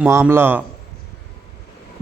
ਮਾਮਲਾ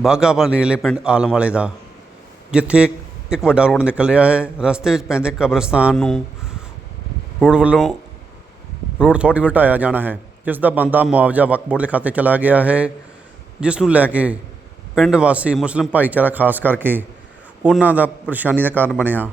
ਬਾਘਾਪੁਰ ਨੇੜਲੇ ਪਿੰਡ ਆਲਮ ਵਾਲੇ ਦਾ, ਜਿੱਥੇ ਇੱਕ- ਵੱਡਾ ਰੋਡ ਨਿਕਲ ਰਿਹਾ ਹੈ। ਰਸਤੇ ਵਿੱਚ ਪੈਂਦੇ ਕਬਰਸਤਾਨ ਨੂੰ ਰੋਡ ਵੱਲੋਂ ਰੋਡ ਅਥਾਰਟੀ ਵੱਲ ਢਾਇਆ ਜਾਣਾ ਹੈ, ਜਿਸ ਦਾ ਬੰਦਾ ਮੁਆਵਜ਼ਾ ਵਕਫ ਬੋਰਡ ਦੇ ਖਾਤੇ ਚਲਾ ਗਿਆ ਹੈ, ਜਿਸ ਨੂੰ ਲੈ ਕੇ ਪਿੰਡ ਵਾਸੀ ਮੁਸਲਿਮ ਭਾਈਚਾਰਾ ਖਾਸ ਕਰਕੇ ਉਹਨਾਂ ਦਾ ਪਰੇਸ਼ਾਨੀ ਦਾ ਕਾਰਨ ਬਣਿਆ।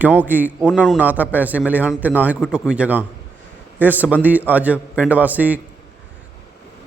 ਕਿਉਂਕਿ ਉਹਨਾਂ ਨੂੰ ਨਾ ਤਾਂ ਪੈਸੇ ਮਿਲੇ ਹਨ ਤੇ ਨਾ ਹੀ ਕੋਈ ਢੁਕਵੀਂ ਜਗ੍ਹਾ। ਇਸ ਸੰਬੰਧੀ ਅੱਜ ਪਿੰਡ ਵਾਸੀ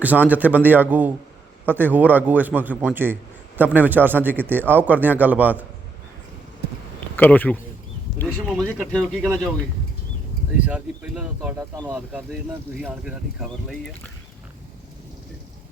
ਕਿਸਾਨ ਜਥੇਬੰਦੀ ਆਗੂ ਅਤੇ ਹੋਰ ਆਗੂ ਇਸ ਮੌਕੇ 'ਤੇ ਪਹੁੰਚੇ ਤੇ ਆਪਣੇ ਵਿਚਾਰ ਸਾਂਝੇ ਕੀਤੇ। ਆਓ ਕਰਦੇ ਹਾਂ ਗੱਲਬਾਤ। ਕਰੋ ਸ਼ੁਰੂ। ਰੇਸ਼ਮ ਮੁਹੰਮਦ ਜੀ ਇਕੱਠੇ ਹੋ ਕੀ ਕਹਿਣਾ ਚਾਹੋਗੇ? ਅਸੀਂ ਸਰ ਜੀ ਪਹਿਲਾਂ ਤਾਂ ਤੁਹਾਡਾ ਧੰਨਵਾਦ ਕਰਦੇ ਇਹਨਾਂ ਤੁਸੀਂ ਆਣ ਕੇ ਸਾਡੀ ਖਬਰ ਲਈ ਹੈ।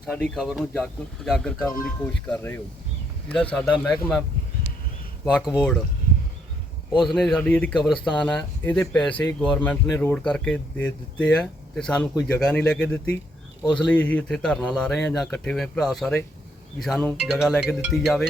ਸਾਡੀ ਖਬਰ ਨੂੰ ਜਗ ਉਜਾਗਰ ਕਰਨ ਦੀ ਕੋਸ਼ਿਸ਼ ਕਰ ਰਹੇ ਹੋ। ਜਿਹੜਾ ਸਾਡਾ ਮਹਿਕਮਾ ਵਕਫ ਬੋਰਡ ਉਸ ਨੇ ਸਾਡੀ ਜਿਹੜੀ ਕਬਰਸਤਾਨ ਹੈ ਇਹਦੇ ਪੈਸੇ ਗਵਰਨਮੈਂਟ ਨੇ ਰੋਡ ਕਰਕੇ ਦੇ ਦਿੱਤੇ ਆ ਤੇ ਸਾਨੂੰ ਕੋਈ ਜਗ੍ਹਾ ਨਹੀਂ ਲੈ ਕੇ ਦਿੱਤੀ। ਉਸ ਲਈ ਅਸੀਂ ਇੱਥੇ ਧਰਨਾ ਲਾ ਰਹੇ ਹਾਂ ਜਾਂ ਇਕੱਠੇ ਹੋਏ ਭਰਾ ਸਾਰੇ ਵੀ ਸਾਨੂੰ ਜਗ੍ਹਾ ਲੈ ਕੇ ਦਿੱਤੀ ਜਾਵੇ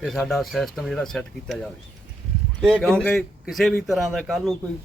ਤੇ ਸਾਡਾ ਸਿਸਟਮ ਜਿਹੜਾ ਸੈੱਟ ਕੀਤਾ ਜਾਵੇ। ਕਿਉਂਕਿ ਕਿਸੇ ਵੀ ਤਰ੍ਹਾਂ ਦਾ ਕੱਲ ਨੂੰ ਕੋਈ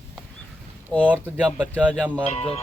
ਔਰਤ ਜਾਂ ਬੱਚਾ ਜਾਂ ਮਰਦ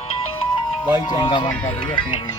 ਬਾਈ ਚੰਗਾ ਮਨ ਕਰ ਰਹੀ ਆਪਣਾ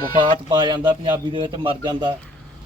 ਵਫਾਤ ਪਾ ਜਾਂਦਾ ਪੰਜਾਬੀ ਦੇ ਵਿੱਚ ਮਰ ਜਾਂਦਾ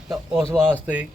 ਤਾਂ ਉਸ ਵਾਸਤੇ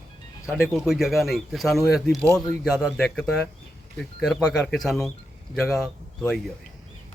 ਸਾਡੇ ਕੋਲ ਕੋਈ ਜਗ੍ਹਾ ਨਹੀਂ ਤੇ ਸਾਨੂੰ ਇਸ ਦੀ ਬਹੁਤ ਹੀ ਜ਼ਿਆਦਾ ਦਿੱਕਤ ਹੈ ਤੇ ਕਿਰਪਾ ਕਰਕੇ ਸਾਨੂੰ ਜਗ੍ਹਾ ਦਵਾਈ ਜਾਵੇ।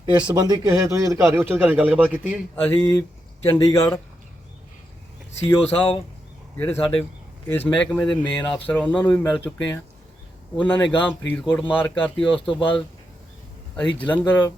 ਇਸ ਸੰਬੰਧੀ ਕਿਸੇ ਤੁਸੀਂ ਅਧਿਕਾਰੀ ਉੱਚ ਅਧਿਕਾਰੀ ਨਾਲ ਗੱਲਬਾਤ ਕੀਤੀ ਹੈ? ਅਸੀਂ ਚੰਡੀਗੜ੍ਹ ਸੀਓ ਸਾਹਿਬ, ਜਿਹੜੇ ਸਾਡੇ ਇਸ ਮਹਿਕਮੇ ਦੇ ਮੇਨ ਅਫਸਰ ਉਹਨਾਂ ਨੂੰ ਵੀ ਮਿਲ ਚੁੱਕੇ ਆ। ਉਹਨਾਂ ਨੇ ਗਾਂ ਫਰੀਦਕੋਟ ਮਾਰਕ ਕਰਤੀ, ਉਸ ਤੋਂ ਬਾਅਦ ਅਸੀਂ ਜਲੰਧਰ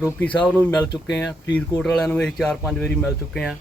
ਰੋਕੀ ਸਾਹਿਬ ਨੂੰ ਵੀ ਮਿਲ ਚੁੱਕੇ ਆ। ਫਰੀਦਕੋਟ ਵਾਲਿਆਂ ਨੂੰ ਅਸੀਂ ਚਾਰ ਪੰਜ ਵਾਰੀ ਮਿਲ ਚੁੱਕੇ ਆ।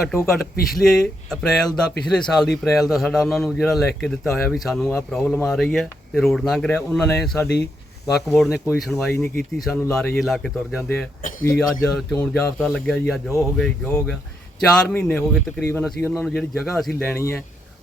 ਘੱਟੋ ਘੱਟ ਪਿਛਲੇ ਅਪ੍ਰੈਲ ਦਾ, ਪਿਛਲੇ ਸਾਲ ਦੀ ਅਪ੍ਰੈਲ ਦਾ ਸਾਡਾ ਉਹਨਾਂ ਨੂੰ ਜਿਹੜਾ ਲਿਖ ਕੇ ਦਿੱਤਾ ਹੋਇਆ ਵੀ ਸਾਨੂੰ ਆਹ ਪ੍ਰੋਬਲਮ ਆ ਰਹੀ ਹੈ ਤੇ ਰੋਡ ਲੰਘ ਰਿਹਾ। ਉਹਨਾਂ ਨੇ ਸਾਡੀ ਵਕਫ ਬੋਰਡ ਨੇ ਕੋਈ ਸੁਣਵਾਈ ਨਹੀਂ ਕੀਤੀ, ਸਾਨੂੰ ਲਾਰੇ ਜੇ ਲਾ ਕੇ ਤੁਰ ਜਾਂਦੇ ਆ ਵੀ ਅੱਜ ਚੋਣ ਜਾਬਤਾ ਲੱਗਿਆ ਜੀ, ਅੱਜ ਉਹ ਹੋ ਗਿਆ ਜੀ, ਜੋ ਹੋ ਗਿਆ। 4 ਮਹੀਨੇ ਹੋ ਗਏ ਤਕਰੀਬਨ ਅਸੀਂ ਉਹਨਾਂ ਨੂੰ ਜਿਹੜੀ ਜਗ੍ਹਾ ਅਸੀਂ ਲੈਣੀ ਹੈ,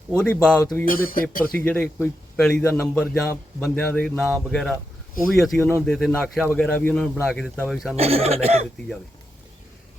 ਉਹਦੀ ਬਾਬਤ ਵੀ ਉਹਦੇ ਪੇਪਰ ਸੀ ਜਿਹੜੇ ਕੋਈ ਪੈਲੀ ਦਾ ਨੰਬਰ ਜਾਂ ਬੰਦਿਆਂ ਦੇ ਨਾਂ ਵਗੈਰਾ, ਉਹ ਵੀ ਅਸੀਂ ਉਹਨਾਂ ਨੂੰ ਦੇਤੇ, ਨਕਸ਼ਾ ਵਗੈਰਾ ਵੀ ਉਹਨਾਂ ਨੂੰ ਬਣਾ ਕੇ ਦਿੱਤਾ ਵਾ ਵੀ ਸਾਨੂੰ ਉਹ ਜਗ੍ਹਾ ਲੈ ਕੇ ਦਿੱਤੀ ਜਾਵੇ।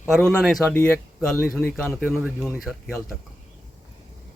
ਪਰ ਉਹਨਾਂ ਨੇ ਸਾਡੀ ਇੱਕ ਗੱਲ ਨਹੀਂ ਸੁਣੀ, ਕੰਨ ਤੇ ਉਹਨਾਂ ਦੇ ਜੂਨ ਨਹੀਂ ਸਰਕੀ ਹਾਲ ਤੱਕ।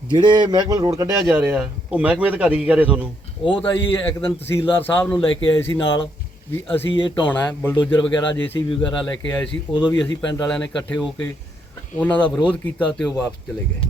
ਜਿਹੜੇ ਮਹਿਕਮੇ ਰੋਡ ਕੱਢਿਆ ਜਾ ਰਿਹਾ, ਉਹ ਮਹਿਕਮੇ ਅਧਿਕਾਰੀ ਕੀ ਕਹਿ ਰਹੇ ਤੁਹਾਨੂੰ? ਉਹ ਤਾਂ ਜੀ ਇੱਕ ਦਿਨ ਤਹਿਸੀਲਦਾਰ ਸਾਹਿਬ ਨੂੰ ਲੈ ਕੇ ਆਏ ਸੀ ਨਾਲ ਵੀ ਅਸੀਂ ਇਹ ਢਾਉਣਾ ਹੈ ਬਲਡੋਜ਼ਰ ਵਗੈਰਾ ਜੀਸੀਬੀ ਵਗੈਰਾ ਲੈ ਕੇ ਆਏ ਸੀ। ਉਦੋਂ ਵੀ ਅਸੀਂ ਪਿੰਡ ਵਾਲਿਆਂ ਨੇ ਇਕੱਠੇ ਹੋ ਕੇ ਉਹਨਾਂ ਦਾ ਵਿਰੋਧ ਕੀਤਾ ਤੇ ਉਹ ਵਾਪਸ ਚਲੇ ਗਏ।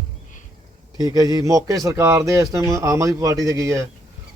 ਠੀਕ ਹੈ ਜੀ। ਮੌਕੇ ਸਰਕਾਰ ਦੇ ਇਸ ਟਾਈਮ ਆਮ ਆਦਮੀ ਪਾਰਟੀ ਦੇ ਗਈ ਹੈ।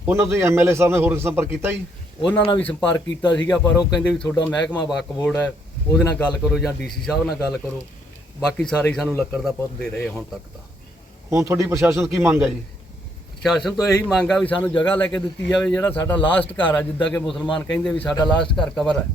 ਉਹਨਾਂ ਤੋਂ ਐਮਐਲਏ ਸਾਹਿਬ ਨੇ ਹੋਰ ਸੰਪਰਕ ਕੀਤਾ ਜੀ? ਉਹਨਾਂ ਨਾਲ ਵੀ ਸੰਪਰਕ ਕੀਤਾ ਸੀਗਾ ਪਰ ਉਹ ਕਹਿੰਦੇ ਵੀ ਤੁਹਾਡਾ ਮਹਿਕਮਾ ਵਕਫ ਬੋਰਡ ਹੈ ਉਹਦੇ ਨਾਲ ਗੱਲ ਕਰੋ ਜਾਂ ਡੀਸੀ ਸਾਹਿਬ ਨਾਲ ਗੱਲ ਕਰੋ। ਬਾਕੀ ਸਾਰੇ ਸਾਨੂੰ ਲੱਕੜ ਦਾ ਪੁੱਤ ਦੇ ਰਹੇ ਹੁਣ ਤੱਕ ਤਾਂ। ਹੁਣ ਤੁਹਾਡੀ ਪ੍ਰਸ਼ਾਸਨ ਕੀ ਮੰਗ ਹੈ ਜੀ? ਸ਼ਾਸਨ ਤੋਂ ਇਹੀ ਮੰਗ ਆ ਵੀ ਸਾਨੂੰ ਜਗ੍ਹਾ ਲੈ ਕੇ ਦਿੱਤੀ ਜਾਵੇ ਜਿਹੜਾ ਸਾਡਾ ਲਾਸਟ ਘਰ ਆ ਜਿੱਦਾਂ ਕਿ ਮੁਸਲਮਾਨ ਕਹਿੰਦੇ ਵੀ ਸਾਡਾ ਲਾਸਟ ਘਰ ਕਬਰ ਹੈ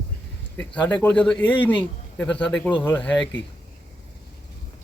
ਤੇ ਸਾਡੇ ਕੋਲ ਜਦੋਂ ਇਹ ਹੀ ਨਹੀਂ ਤੇ ਫਿਰ ਸਾਡੇ ਕੋਲ ਹੋਰ ਹੈ ਕੀ?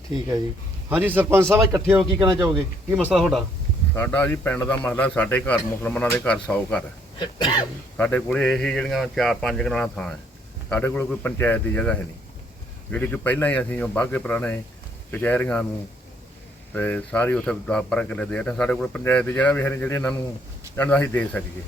ਠੀਕ ਹੈ ਜੀ। ਹਾਂਜੀ ਸਰਪੰਚ ਸਾਹਿਬ ਇਕੱਠੇ ਹੋ ਕੀ ਕਹਿਣਾ ਚਾਹੋਗੇ? ਕੀ ਮਸਲਾ ਤੁਹਾਡਾ? ਸਾਡਾ ਜੀ ਪਿੰਡ ਦਾ ਮਸਲਾ ਸਾਡੇ ਘਰ ਮੁਸਲਮਾਨਾਂ ਦੇ ਘਰ 100 ਘਰ ਹੈ ਸਾਡੇ ਕੋਲੇ ਇਹੀ ਜਿਹੜੀਆਂ ਚਾਰ ਪੰਜ ਕਨਾਲਾਂ ਥਾਂ ਹੈ ਸਾਡੇ ਕੋਲ ਕੋਈ ਪੰਚਾਇਤ ਦੀ ਜਗ੍ਹਾ ਹੈ ਨਹੀਂ। ਜਿਹੜੀ ਕਿ ਪਹਿਲਾਂ ਹੀ ਅਸੀਂ ਉਹ ਬਾਗੇ ਪੁਰਾਣੇ ਕਚਹਿਰੀਆਂ ਨੂੰ ਤੇ ਸਾਰੀ ਉੱਥੇ 10 12 ਕਿੱਲੇ ਦੇ ਤੇ ਸਾਡੇ ਕੋਲ ਪੰਚਾਇਤ ਦੀ ਜਗ੍ਹਾ ਵੀ ਹੈ ਨਹੀਂ ਜਿਹੜੀ ਇਹਨਾਂ ਨੂੰ ਜਾਣੀ ਅਸੀਂ ਦੇ ਸਕੀਏ।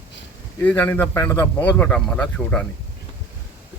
ਇਹ ਜਾਣੀ ਦਾ ਪਿੰਡ ਦਾ ਬਹੁਤ ਵੱਡਾ ਮਸਲਾ ਛੋਟਾ ਨਹੀਂ।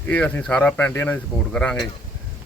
ਇਹ ਅਸੀਂ ਸਾਰਾ ਪਿੰਡ ਇਹਨਾਂ ਦੀ ਸਪੋਰਟ ਕਰਾਂਗੇ।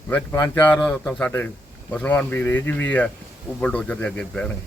ਵਿੱਚ ਪੰਜ ਚਾਰ ਤਾਂ ਸਾਡੇ ਮੁਸਲਮਾਨ ਵੀਰ, ਇਹ ਜੀ ਵੀ ਹੈ, ਉਹ ਬਲਡੋਜ਼ਰ ਦੇ ਅੱਗੇ ਬਹਿਣਗੇ।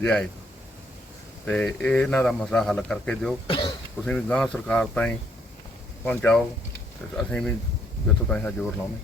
ਜੇ ਆਏ ਤੇ। ਇਹ ਇਹਨਾਂ ਦਾ ਮਸਲਾ ਹੱਲ ਕਰਕੇ ਦਿਓ। ਤੁਸੀਂ ਵੀ ਗਾਂ ਸਰਕਾਰ ਤਾਈਂ ਪਹੁੰਚਾਓ ਤੇ ਅਸੀਂ ਵੀ ਜਿੱਥੋਂ ਤਾਈਂ ਜ਼ੋਰ ਲਾਉਣੇ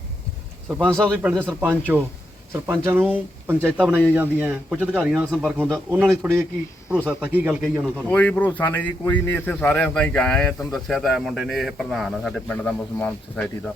ਸਰਪੰਚ ਸਾਹਿਬ, ਤੁਸੀਂ ਪਿੰਡ ਦੇ ਸਰਪੰਚ ਹੋ। ਸਰਪੰਚਾਂ ਨੂੰ ਪੰਚਾਇਤਾਂ ਬਣਾਈਆਂ ਜਾਂਦੀਆਂ ਉੱਚ ਅਧਿਕਾਰੀਆਂ ਨਾਲ ਸੰਪਰਕ ਹੁੰਦਾ ਉਹਨਾਂ ਨੇ ਥੋੜੀ ਕੀ ਭਰੋਸਾ ਦਿੱਤਾ? ਕੀ ਗੱਲ ਕਹੀ ਉਹਨਾਂ ਤੁਹਾਨੂੰ ਕੋਈ ਭਰੋਸਾ ਨਹੀਂ ਜੀ ਕੋਈ ਨਹੀਂ ਇੱਥੇ ਸਾਰਿਆਂ ਤਾਈਂ ਜਾ ਆਏ ਆ ਤੁਹਾਨੂੰ ਦੱਸਿਆ ਤਾਂ ਹੈ ਮੁੰਡੇ ਨੇ ਇਹ ਪ੍ਰਧਾਨ ਆ ਸਾਡੇ ਪਿੰਡ ਦਾ ਮੁਸਲਮਾਨ ਸੁਸਾਇਟੀ ਦਾ।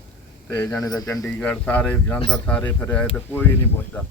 ਤੇ ਜਾਣੇ ਦਾ ਚੰਡੀਗੜ੍ਹ ਸਾਰੇ ਜਲੰਧਰ ਸਾਰੇ ਫਿਰ ਆਏ ਤੇ ਕੋਈ ਨਹੀਂ ਪੁੱਛਦਾ।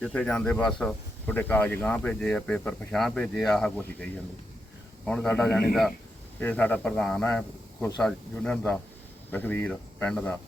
ਜਿੱਥੇ ਜਾਂਦੇ ਬਸ ਤੁਹਾਡੇ ਕਾਗਜ਼ ਗਾਂ ਭੇਜੇ ਆ ਪੇਪਰ ਪਛਾਂ ਭੇਜੇ ਆ ਆਹ ਹੀ ਕਹੀ ਜਾਂਦੇ। ਹੁਣ ਸਾਡਾ ਜਾਣੀ ਦਾ ਇਹ ਸਾਡਾ ਪ੍ਰਧਾਨ ਹੈ ਖੁਰਸਾ ਯੂਨੀਅਨ ਦਾ ਲਖਵੀਰ ਪਿੰਡ ਦਾ।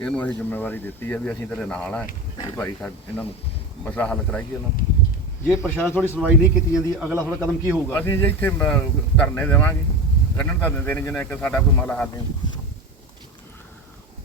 ਇਹਨੂੰ ਅਸੀਂ ਜ਼ਿੰਮੇਵਾਰੀ ਦਿੱਤੀ ਹੈ ਵੀ ਅਸੀਂ ਤੇਰੇ ਨਾਲ ਆ ਵੀ ਭਾਈ ਸਾਡੇ ਇਹਨਾਂ ਨੂੰ ਮਸਲਾ ਹੱਲ ਕਰਾਈਏ ਇਹਨਾਂ ਨੂੰ। ਜੇ ਪ੍ਰਸ਼ਾਸਨ ਥੋੜੀ ਸੁਣਵਾਈ ਨਹੀਂ ਕੀਤੀ ਜਾਂਦੀ ਅਗਲਾ ਤੁਹਾਡਾ ਕਦਮ ਕੀ ਹੋਊਗਾ? ਅਸੀਂ ਜੇ ਇੱਥੇ ਅਮ, ਧਰਨੇ ਦੇਵਾਂਗੇ। ਕੱਢਣ ਤਾਂ ਦਿੰਦੇ ਨਹੀਂ ਜਿੰਨਾ ਇੱਕ ਸਾਡਾ ਕੋਈ ਮਸਲਾ ਹੱਲ ਨਹੀਂ। ਹੁੰਦਾ।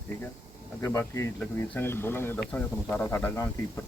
ਠੀਕ ਹੈ? ਅੱਗੇ ਬਾਕੀ ਲਖਵੀਰ ਸਿੰਘ ਜੀ ਬੋਲਣਗੇ ਦੱਸਾਂਗੇ ਤੁਹਾਨੂੰ ਸਾਰਾ ਸਾਡਾ ਗਾਂ ਕੀ ਪ-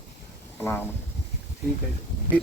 ਪਲਾਨ। ਠੀਕ ਹੈ ਜੀ।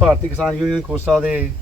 ਭਾਰਤੀ ਕਿਸਾਨ ਯੂਨੀਅਨ ਖੋਸਾ ਦੇ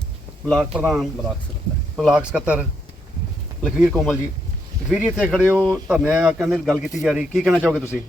ਬਲਾਕ ਪ੍ਰਧਾਨ ਬਲਾਕ ਸਕੱਤਰ। ਬਲਾਕ ਸਕੱਤਰ ਲਖਵੀਰ ਕੋਮਲ ਜੀ। ਵੀਰ ਜੀ, ਇੱਥੇ ਖੜੇ ਹੋ ਧਰਨੇ ਕਹਿੰਦੇ ਗੱਲ ਕੀਤੀ ਜਾ ਰਹੀ, ਕੀ ਕਹਿਣਾ ਚਾਹੋਗੇ ਤੁਸੀਂ?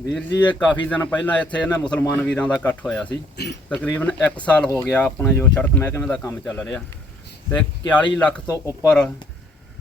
ਵੀਰ ਜੀ, ਇਹ ਕਾਫੀ ਦਿਨ ਪਹਿਲਾਂ ਇੱਥੇ ਇਹਨਾਂ ਮੁਸਲਮਾਨ ਵੀਰਾਂ ਦਾ ਇਕੱਠ ਹੋਇਆ ਸੀ। ਤਕਰੀਬਨ 1 ਸਾਲ ਹੋ ਗਿਆ ਆਪਣੇ ਜੋ ਸੜਕ ਮਹਿਕਮੇ ਦਾ ਕੰਮ ਚੱਲ ਰਿਹਾ ਤੇ 41 ਲੱਖ ਤੋਂ ਉੱਪਰ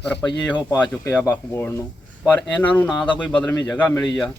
ਰੁਪਈਏ ਉਹ ਪਾ ਚੁੱਕੇ ਆ ਵਕਫ ਬੋਰਡ ਨੂੰ। ਪਰ ਇਹਨਾਂ ਨੂੰ ਨਾ ਤਾਂ ਕੋਈ ਬਦਲਵੀਂ ਜਗ੍ਹਾ ਮਿਲੀ ਆ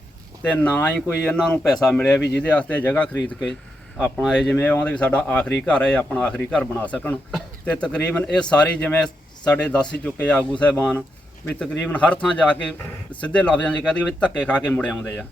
ਤੇ ਨਾ ਹੀ ਕੋਈ ਇਹਨਾਂ ਨੂੰ ਪੈਸਾ ਮਿਲਿਆ ਵੀ ਜਿਹਦੇ ਵਾਸਤੇ ਜਗ੍ਹਾ ਖਰੀਦ ਕੇ ਆਪਣਾ ਇਹ ਜਿਵੇਂ ਉਹਦੇ ਵੀ ਸਾਡਾ ਆਖਰੀ ਘਰ ਹੈ ਆਪਣਾ ਆਖਰੀ ਘਰ ਬਣਾ ਸਕਣ। ਤੇ ਤਕਰੀਬਨ ਇਹ ਸਾਰੀ ਜਿਵੇਂ ਸਾਡੇ ਦੱਸ ਹੀ ਚੁੱਕੇ ਆਗੂ ਸਾਹਿਬਾਨ ਵੀ ਤਕਰੀਬਨ ਹਰ ਥਾਂ ਜਾ ਕੇ ਸਿੱਧੇ ਲਫ਼ਜ਼ਾਂ 'ਚ ਕਹਦੇ ਵੀ ਧੱਕੇ ਖਾ ਕੇ ਮੁੜ ਆਉਂਦੇ ਆ।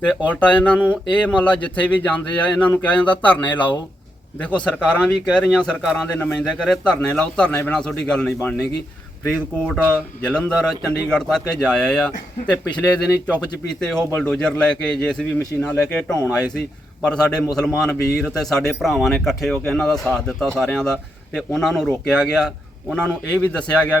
ਤੇ ਉਲਟਾ ਇਹਨਾਂ ਨੂੰ ਇਹ ਮੰਨ ਲਾ ਜਿੱਥੇ ਵੀ ਜਾਂਦੇ ਆ, ਇਹਨਾਂ ਨੂੰ ਕਿਹਾ ਜਾਂਦਾ ਧਰਨੇ ਲਾਓ। ਦੇਖੋ ਸਰਕਾਰਾਂ ਵੀ ਕਹਿ ਰਹੀਆਂ, ਸਰਕਾਰਾਂ ਦੇ ਨੁਮਾਇੰਦੇ ਕਰੇ ਧਰਨੇ ਲਾਓ, ਧਰਨੇ ਬਿਨਾਂ ਤੁਹਾਡੀ ਗੱਲ ਨਹੀਂ ਬਣਨੀਗੀ ਫਰੀਦਕੋਟ, ਜਲੰਧਰ, ਚੰਡੀਗੜ੍ਹ ਤੱਕ ਜਾਇਆ ਆ। ਤੇ ਪਿਛਲੇ ਦਿਨੀ ਚੁੱਪ ਚਪੀਤੇ ਉਹ ਬਲਡੋਜ਼ਰ ਲੈ ਕੇ, ਜੇਸੀਬੀ ਮਸ਼ੀਨਾਂ ਲੈ ਕੇ ਢਾਉਣ ਆਏ ਸੀ। ਪਰ ਸਾਡੇ ਮੁਸਲਮਾਨ ਵੀਰ ਤੇ ਸਾਡੇ ਭਰਾਵਾਂ ਨੇ ਇਕੱਠੇ ਹੋ ਕੇ ਇਹਨਾਂ ਦਾ ਸਾਥ ਦਿੱਤਾ ਸਾਰਿਆਂ ਦਾ ਤੇ ਉਹਨਾਂ ਨੂੰ ਰੋਕਿਆ ਗਿਆ। ਉਹਨਾਂ ਨੂੰ ਇਹ ਵੀ ਦੱਸਿਆ ਗਿਆ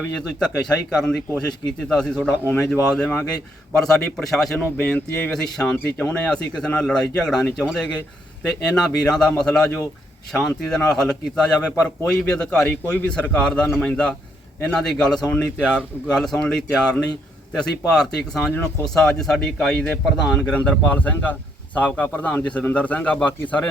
ਵੀ ਜੇ ਤੁਸੀਂ ਧੱਕੇਸ਼ਾਹੀ ਕਰਨ ਦੀ ਕੋਸ਼ਿਸ਼ ਕੀਤੀ ਤਾਂ ਅਸੀਂ ਤੁਹਾਡਾ ਉਵੇਂ ਜਵਾਬ ਦੇਵਾਂਗੇ। ਪਰ ਸਾਡੀ ਪ੍ਰਸ਼ਾਸਨ ਨੂੰ ਬੇਨਤੀ ਹੈ ਵੀ ਅਸੀਂ ਸ਼ਾਂਤੀ ਚਾਹੁੰਦੇ ਹਾਂ, ਅਸੀਂ ਕਿਸੇ ਨਾਲ ਲੜਾਈ ਝਗੜਾ ਨਹੀਂ ਚਾਹੁੰਦੇਗੇ ਤੇ ਇਹਨਾਂ ਵੀਰਾਂ ਦਾ ਮਸਲਾ ਜੋ ਸ਼ਾਂਤੀ ਦੇ ਨਾਲ ਹੱਲ ਕੀਤਾ ਜਾਵੇ, ਪਰ ਕੋਈ ਵੀ ਅਧਿਕਾਰੀ, ਕੋਈ ਵੀ ਸਰਕਾਰ ਦਾ ਨੁਮਾਇੰਦਾ ਇਹਨਾਂ ਦੀ ਗੱਲ ਸੁਣਨ ਲਈ ਤਿਆਰ, ਗੱਲ ਸੁਣਨ ਲਈ ਤਿਆਰ ਨਹੀਂ। ਤੇ ਅਸੀਂ ਭਾਰਤੀ ਕਿਸਾਨ ਯੂਨੀਅਨ ਖੋਸਾ ਅੱਜ ਸਾਡੀ ਇਕਾਈ ਦੇ ਪ੍ਰਧਾਨ ਗੁਰਿੰਦਰਪਾਲ ਸਿੰਘ ਆ, ਸਾਬਕਾ ਪ੍ਰਧਾਨ ਜਸਵਿੰਦਰ ਸਿੰਘ ਆ, ਬਾਕੀ ਸਾਰੇ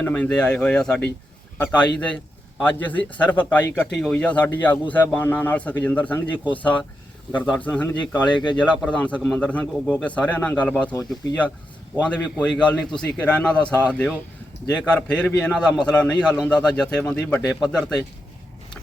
ਨੁਮਾਇੰਦੇ ਆਏ ਹੋਏ ਆ ਸਾਡੀ ਇਕਾਈ ਦੇ। ਅੱਜ ਅਸੀਂ ਸਿਰਫ ਇਕਾਈ ਇਕੱਠੀ ਹੋਈ ਆ, ਸਾਡੀ ਆਗੂ ਸਾਹਿਬਾਨਾਂ ਨਾਲ ਸੁਖਜਿੰਦਰ ਸਿੰਘ ਜੀ ਖੋਸਾ ਗੁਰਦਰਸ਼ਨ ਸਿੰਘ ਜੀ ਕਾਲੇ ਕੇ, ਜ਼ਿਲ੍ਹਾ ਪ੍ਰਧਾਨ ਸੁਖਮੰਦਰ ਸਿੰਘ ਉਗੋ ਕੇ ਸਾਰਿਆਂ ਨਾਲ ਗੱਲਬਾਤ ਹੋ ਚੁੱਕੀ ਆ। ਉਹ ਦੇ ਵੀ ਕੋਈ ਗੱਲ ਨਹੀਂ, ਤੁਸੀਂ ਕਿਹੜਾ ਇਹਨਾਂ ਦਾ ਸਾਥ ਦਿਓ। ਜੇਕਰ ਫਿਰ ਵੀ ਇਹਨਾਂ ਦਾ ਮਸਲਾ ਨਹੀਂ ਹੱਲ ਹੁੰਦਾ ਤਾਂ ਜਥੇਬੰਦੀ ਵੱਡੇ ਪੱਧਰ ਤੇ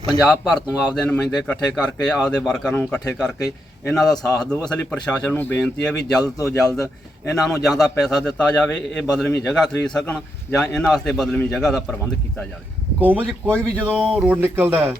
ਪੰਜਾਬ ਭਰ ਤੋਂ ਆਪਦੇ ਨੁਮਾਇੰਦੇ ਇਕੱਠੇ ਕਰਕੇ, ਆਪਦੇ ਵਰਕਰਾਂ ਨੂੰ ਇਕੱਠੇ ਕਰਕੇ ਇਹਨਾਂ ਦਾ ਸਾਥ ਦਿਓ। ਇਸ ਲਈ ਪ੍ਰਸ਼ਾਸਨ ਨੂੰ ਬੇਨਤੀ ਹੈ ਵੀ ਜਲਦ ਤੋਂ ਜਲਦ ਇਹਨਾਂ ਨੂੰ ਜਾਂ ਤਾਂ ਪੈਸਾ ਦਿੱਤਾ ਜਾਵੇ, ਇਹ ਬਦਲਵੀਂ ਜਗ੍ਹਾ ਖਰੀਦ ਸਕਣ ਜਾਂ ਇਹਨਾਂ ਵਾਸਤੇ ਬਦਲਵੀਂ ਜਗ੍ਹਾ ਦਾ ਪ੍ਰਬੰਧ ਕੀਤਾ ਜਾਵੇ। ਕੋਮਲ ਜੀ, ਕੋਈ ਵੀ ਜਦੋਂ ਰੋਡ ਨਿਕਲਦਾ ਹੈ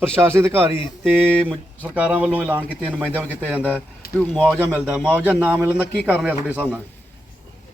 ਪ੍ਰਸ਼ਾਸਨ ਅਧਿਕਾਰੀ ਤੇ ਮ- ਸਰਕਾਰਾਂ ਵੱਲੋਂ ਐਲਾਨ ਕੀਤੇ, ਨੁਮਾਇੰਦਿਆਂ ਵੱਲੋਂ ਕੀਤਾ ਜਾਂਦਾ ਹੈ ਕਿ ਮੁਆਵਜ਼ਾ ਮਿਲਦਾ ਹੈ। ਮੁਆਵਜ਼ਾ ਨਾ ਮਿਲਣ ਦਾ ਕੀ ਕਾਰਨ ਹੈ ਤੁਹਾਡੇ ਹਿਸਾਬ ਨਾਲ?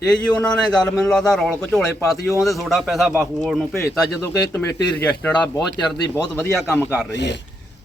ਇਹ ਜੀ ਉਹਨਾਂ ਨੇ ਗੱਲ ਮੈਨੂੰ ਲੱਗਦਾ ਰੌਲ ਘਚੋਲੇ ਪਾਤੀ ਉਹਨਾਂ ਦੇ ਤੁਹਾਡਾ ਪੈਸਾ ਵਕਫ ਬੋਰਡ ਨੂੰ ਭੇਜਤਾ, ਜਦੋਂ ਕਿ ਇਹ ਕਮੇਟੀ ਰਜਿਸਟਰਡ ਆ, ਬਹੁਤ ਚਿਰ ਦੀ ਬਹੁਤ ਵਧੀਆ ਕੰਮ ਕਰ ਰਹੀ ਹੈ।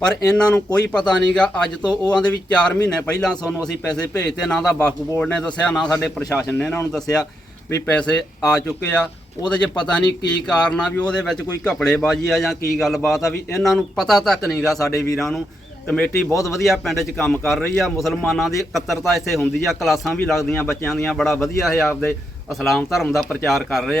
ਪਰ ਇਹਨਾਂ ਨੂੰ ਕੋਈ ਪਤਾ ਨਹੀਂਗਾ ਅੱਜ ਤੋਂ ਉਹ ਦੇ ਵੀ 4 ਮਹੀਨੇ ਪਹਿਲਾਂ ਤੁਹਾਨੂੰ ਅਸੀਂ ਪੈਸੇ ਭੇਜਤੇ, ਨਾ ਤਾਂ ਵਕਫ ਬੋਰਡ ਨੇ ਦੱਸਿਆ, ਨਾ ਸਾਡੇ ਪ੍ਰਸ਼ਾਸਨ ਨੇ ਇਹਨਾਂ ਨੂੰ ਦੱਸਿਆ ਵੀ ਪੈਸੇ ਆ ਚੁੱਕੇ ਆ। ਉਹਦੇ 'ਚ ਪਤਾ ਨਹੀਂ ਕੀ ਕਾਰਨ ਆ ਵੀ ਉਹਦੇ ਵਿੱਚ ਕੋਈ ਘਪਲੇਬਾਜ਼ੀ ਆ ਜਾਂ ਕੀ ਗੱਲਬਾਤ ਆ ਵੀ ਇਹਨਾਂ ਨੂੰ ਪਤਾ ਤੱਕ ਨਹੀਂਗਾ ਸਾਡੇ ਵੀਰਾਂ ਨੂੰ। ਕਮੇਟੀ ਬਹੁਤ ਵਧੀਆ ਪਿੰਡ 'ਚ ਕੰਮ ਕਰ ਰਹੀ ਆ। ਮੁਸਲਮਾਨਾਂ ਦੀ ਇਕੱਤਰਤਾ ਇੱਥੇ ਹੁੰਦੀ ਆ। ਕਲਾਸਾਂ ਵੀ ਲੱਗਦੀਆਂ ਬੱਚਿਆਂ ਦੀਆਂ। ਬੜਾ ਵਧੀਆ ਹੈ ਆਪਦੇ ਇਸਲਾਮ ਧਰਮ ਦਾ ਪ੍ਰਚਾਰ ਕਰ ਰਹੇ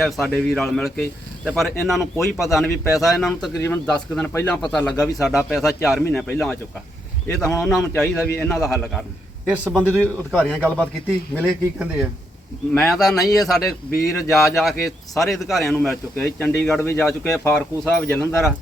ਆ ਸਾਡੇ ਵੀ ਰਲ ਮਿਲ ਕੇ। ਤੇ ਪਰ ਇਹਨਾਂ ਨੂੰ ਕੋਈ ਪਤਾ ਨਹੀਂ ਵੀ ਪੈਸਾ, ਇਹਨਾਂ ਨੂੰ ਤਕਰੀਬਨ 10 ਕੁ ਦਿਨ ਪਹਿਲਾਂ ਪਤਾ ਲੱਗਾ ਵੀ ਸਾਡਾ ਪੈਸਾ 4 ਮਹੀਨੇ ਪਹਿਲਾਂ ਆ ਚੁੱਕਾ। ਇਹ ਤਾਂ ਹੁਣ ਉਹਨਾਂ ਨੂੰ ਚਾਹੀਦਾ ਵੀ ਇਹਨਾਂ ਦਾ ਹੱਲ ਕਰਨ। ਇਸ ਸੰਬੰਧੀ ਤੁਸੀਂ ਅਧਿਕਾਰੀਆਂ ਨਾਲ ਗੱਲਬਾਤ ਕੀਤੀ। ਮਿਲੇ, ਕੀ ਕਹਿੰਦੇ ਆ? ਮੈਂ ਤਾਂ ਨਹੀਂ, ਇਹ ਸਾਡੇ ਵੀਰ ਜਾ ਜਾ ਕੇ ਸਾਰੇ ਅਧਿਕਾਰੀਆਂ ਨੂੰ ਮਿਲ ਚੁੱਕੇ ਆ ਚੰਡੀਗੜ੍ਹ ਵੀ ਜਾ ਚੁੱਕੇ ਆ, ਫਾਰਕੂ ਸਾਹਿਬ, ਜਲੰਧਰ ਆ,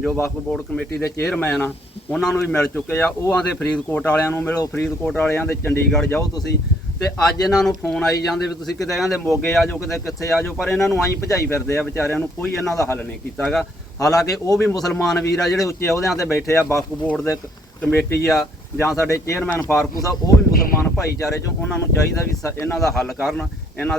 ਜੋ ਵਕਫ ਬੋਰਡ ਕਮੇਟੀ ਦੇ ਚੇਅਰਮੈਨ ਆ, ਉਹਨਾਂ ਨੂੰ ਵੀ ਮਿਲ ਚੁੱਕੇ ਆ। ਉਹ ਆਂਦੇ ਫਰੀਦਕੋਟ ਵਾਲਿਆਂ ਨੂੰ ਮਿਲੋ, ਫਰੀਦਕੋਟ ਵਾਲਿਆਂ ਦੇ ਚੰਡੀਗੜ੍ਹ ਜਾਓ ਤੁਸੀਂ। ਤੇ ਅੱਜ ਇਹਨਾਂ ਨੂੰ ਫੋਨ ਆਈ ਜਾਂਦੇ ਵੀ ਤੁਸੀਂ ਕਿਤੇ ਕਹਿੰਦੇ ਮੋਗੇ ਆ ਜਾਓ, ਕਿਤੇ ਕਿੱਥੇ ਆ ਜਾਓ, ਪਰ ਇਹਨਾਂ ਨੂੰ ਆਈ ਭਜਾਈ ਫਿਰਦੇ ਆ ਵਿਚਾਰਿਆਂ ਨੂੰ, ਕੋਈ ਇਹਨਾਂ ਦਾ ਹੱਲ ਨਹੀਂ ਕੀਤਾਗਾ। ਹਾਲਾਂਕਿ ਉਹ ਵੀ ਮੁਸਲਮਾਨ ਵੀਰ ਆ ਜਿਹੜੇ ਉੱਚੇ ਅਹੁਦਿਆਂ ਤੇ ਬੈਠੇ ਆ ਵਕਫ ਬੋਰਡ ਦੇ ਕਮੇਟੀ ਆ ਜਾਂ ਸਾਡੇ ਚੇਅਰਮੈਨ ਫਾਰਕੂ ਸਾਹਿਬ ਉਹ ਵੀ ਮੁਸਲਮਾਨ ਭਾਈਚਾਰੇ ਚੋਂ ਉਹਨਾਂ ਨੂੰ ਚਾਹੀਦਾ ਵੀ ਸ- ਇਹਨਾਂ ਦਾ ਹੱਲ ਕਰਨ ਇਹਨਾਂ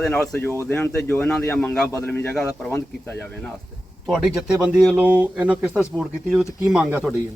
ਦੇ ਨਾਲ ਸਹਿਯੋਗ ਦੇਣ ਤੇ ਜੋ ਇਹਨਾਂ ਦੀਆਂ ਮੰਗਾਂ ਬਦਲਵੀਂ ਜਗ੍ਹਾ ਦਾ ਪ੍ਰਬੰਧ ਕੀਤਾ ਜਾਵੇ ਇਹਨਾਂ ਵਾਸਤੇ। ਤੁਹਾਡੀ ਜਥੇਬੰਦੀ ਵੱਲੋਂ ਇਹਨਾਂ ਕਿਸ ਤਰ੍ਹਾਂ ਸਪੋਰਟ ਕੀਤੀ ਜਾਵੇ ਤੇ ਕੀ ਮੰਗ ਹੈ ਤੁਹਾਡੀ?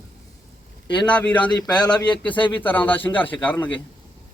ਇਹਨਾਂ ਵੀਰਾਂ ਦੀ ਪਹਿਲ ਆ ਵੀ ਇਹ ਕਿਸੇ ਵੀ ਤਰ੍ਹਾਂ ਦਾ ਸੰਘਰਸ਼ ਕਰਨਗੇ।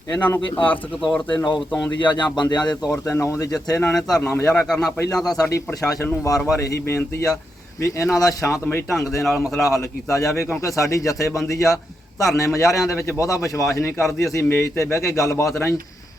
ਇਹਨਾਂ ਨੂੰ ਕੋਈ ਆਰਥਿਕ ਤੌਰ ਤੇ ਨੌਬਤ ਆਉਂਦੀ ਆ ਜਾਂ ਬੰਦਿਆਂ ਦੇ ਤੌਰ ਤੇ ਨੌਬਤ ਜਿੱਥੇ ਇਹਨਾਂ ਨੇ ਧਰਨਾ ਮੁਜ਼ਾਹਰਾ ਕਰਨਾ ਪਹਿਲਾਂ ਤਾਂ ਸਾਡੀ ਪ੍ਰਸ਼ਾਸਨ ਨੂੰ ਵਾਰ-ਵਾਰ ਇਹੀ ਬੇਨਤੀ ਆ ਵੀ ਇਹਨਾਂ ਦਾ ਸ਼ਾਂਤਮਈ ਢੰਗ ਦੇ ਨਾਲ ਮਸਲਾ ਹੱਲ ਕੀਤਾ ਜਾਵੇ, ਕਿਉਂਕਿ ਸਾਡੀ ਜਥੇਬੰਦੀ ਆ ਧਰਨੇ ਮੁਜ਼ਾਹਰਿਆਂ ਦੇ ਵਿੱਚ ਬਹੁਤਾ ਵਿਸ਼ਵਾਸ ਨਹੀਂ ਕਰਦੀ, ਅਸੀਂ ਮੇਜ਼ ਤੇ ਬਹਿ ਕੇ ਗੱਲਬਾਤ ਰਾਹੀਂ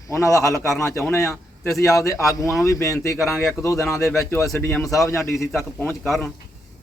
ਉਹਨਾਂ ਦਾ ਹੱਲ ਕਰਨਾ ਚਾਹੁੰਦੇ ਆ ਤੇ ਅਸੀਂ ਆਪਦੇ ਆਗੂਆਂ ਨੂੰ ਵੀ ਬੇਨਤੀ ਕਰਾਂਗੇ ਇੱਕ ਦੋ ਦਿਨਾਂ ਦੇ ਵਿੱਚ ਉਹ ਐਸਡੀਐਮ ਸਾਹਿਬ ਜਾਂ ਡੀਸੀ ਤੱਕ ਪਹੁੰਚ ਕਰਨ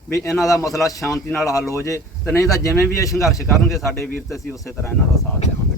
ਵੀ ਇਹਨਾਂ ਦਾ ਮਸਲਾ ਸ਼ਾਂਤੀ ਨਾਲ ਹੱਲ ਹੋ ਜੇ ਤੇ ਨਹੀਂ ਤਾਂ ਜਿਵੇਂ ਵੀ ਇਹ ਸੰਘਰਸ਼ ਕਰਨਗੇ ਸਾਡੇ ਵੀਰ ਤੇ ਅਸੀਂ ਉਸੇ ਤਰ੍ਹਾਂ ਇਹਨਾਂ ਦਾ ਸਾਥ ਦੇਵਾਂਗੇ।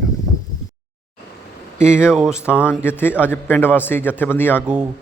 ਇਹ ਉਹ ਸਥਾਨ ਜਿੱਥੇ ਅੱਜ ਪਿੰਡ ਵਾਸੀ ਜਥੇਬੰਦੀ ਆਗੂ,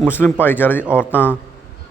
ਮੁਸਲਿਮ ਭਾਈਚਾਰੇ ਦੀ ਔਰਤਾਂ,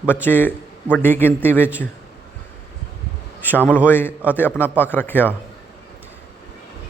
ਬੱਚੇ ਵੱਡੀ ਗਿਣਤੀ ਵਿੱਚ ਸ਼ਾਮਲ ਹੋਏ ਅਤੇ ਆਪਣਾ ਪੱਖ ਰੱਖਿਆ।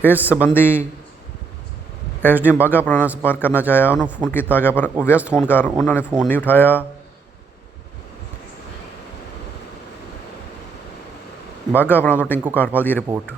ਇਸ ਸੰਬੰਧੀ ਐਸਡੀਐਮ ਬਾਘਾ ਪੁਰਾਣਾ ਨਾਲ ਸੰਪਰਕ ਕਰਨਾ ਚਾਹਿਆ। ਉਹਨੂੰ ਫੋਨ ਕੀਤਾ ਗਿਆ, ਪਰ ਉਹ ਵਿਅਸਤ ਹੋਣ ਕਾਰਨ ਉਹਨਾਂ ਨੇ ਫੋਨ ਨਹੀਂ ਉਠਾਇਆ। ਬਾਘਾ ਪੁਰਾਣਾ ਤੋਂ ਟਿੰਕੂ ਕਾਠਪਾਲ ਦੀ ਰਿਪੋਰਟ।